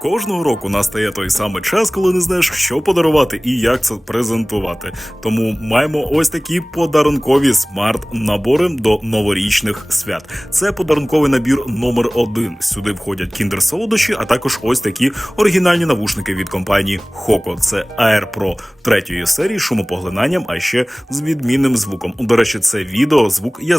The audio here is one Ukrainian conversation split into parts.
Кожного року настає той самий час, коли не знаєш, що подарувати і як це презентувати. Тому маємо ось такі подарункові смарт-набори до новорічних свят. Це подарунковий набір номер один. Сюди входять кіндер солодощі, а також ось такі оригінальні навушники від компанії Хоко. Це Air Pro третьої серії шумопоглинанням, а ще з відмінним звуком. До речі, це відео, звук я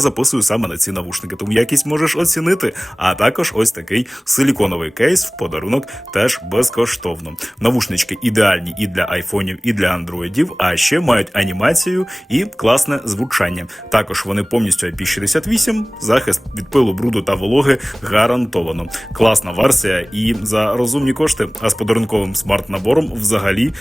записую саме на ці навушники, тому якість можеш оцінити. А також ось такий силіконовий кейс в подарунок теж безкоштовно. Навушнички ідеальні і для айфонів, і для андроїдів, а ще мають анімацію і класне звучання. Також вони повністю IP68, захист від пилу, бруду та вологи гарантовано. Класна версія і за розумні кошти. А з подарунковим смарт-набором взагалі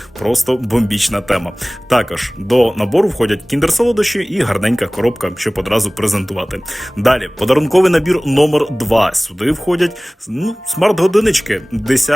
просто бомбічна тема. Також до набору входять кіндер-солодощі і гарненька коробка, щоб одразу презентувати. Далі подарунковий набір номер 2 Сюди входять ну, смарт-годинички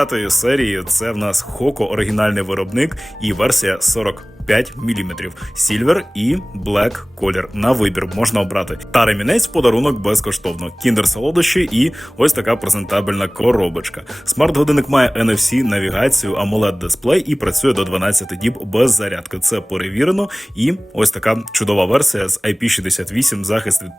10-ї серії. Це в нас Хоко, оригінальний виробник, і версія 40. 5 мм. Сільвер і Black колір на вибір можна обрати. Та ремінець подарунок безкоштовно. Кіндер солодощі і ось така презентабельна коробочка. Смарт-годинник має NFC, навігацію, amoled дисплей і працює до 12 діб без зарядки. Це перевірено. І ось така чудова версія з IP68, захист від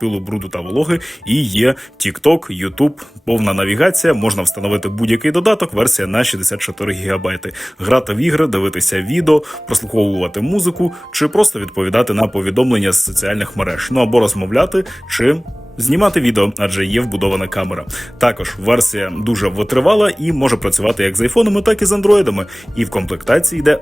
пилу, бруду та вологи. І є TikTok, YouTube, повна навігація. Можна встановити будь-який додаток. Версія на 64 ГБ. Грати в ігри, дивитися відео, прослуховувати музику чи просто відповідати на повідомлення з соціальних мереж. Ну або розмовляти чи. Знімати відео, адже є вбудована камера. Також версія дуже витривала і може працювати як з айфонами, так і з андроїдами. І в комплектації йде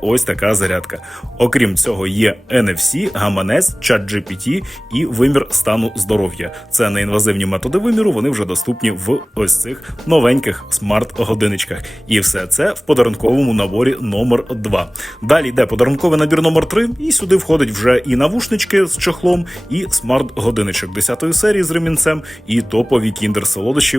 ось така зарядка. Окрім цього, є NFC, гаманець, чат GPT і вимір стану здоров'я. Це неінвазивні методи виміру. Вони вже доступні в ось цих новеньких смарт-годиничках. І все це в подарунковому наборі номер 2 Далі йде подарунковий набір номер 3 і сюди входить вже і навушнички з чохлом, і смарт-годиничок 10 серії з ремінцем, і топові кіндер солодощі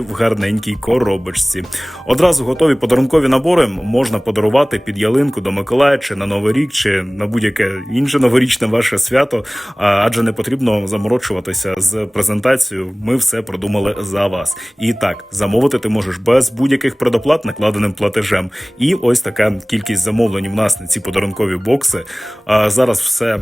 в гарненькій коробочці. Одразу готові подарункові набори можна подарувати під ялинку до Миколая чи на Новий рік, чи на будь-яке інше новорічне ваше свято. Адже не потрібно заморочуватися з презентацією. Ми все продумали за вас. І так, замовити ти можеш без будь-яких предоплат накладеним платежем. І ось така кількість замовлень в нас на ці подарункові бокси. А зараз все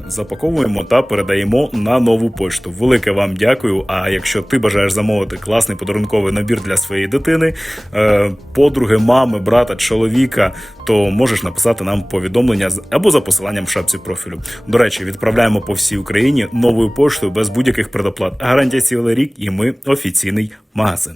запаковуємо та передаємо на нову почту. Велике вам дякую. А якщо ти бажаєш замовити класний подарунковий набір для своєї дитини, е, подруги, мами, брата, чоловіка, то можеш написати нам повідомлення або за посиланням в шапці профілю. До речі, відправляємо по всій Україні новою поштою без будь-яких предоплат. Гарантія цілий рік, і ми офіційний магазин.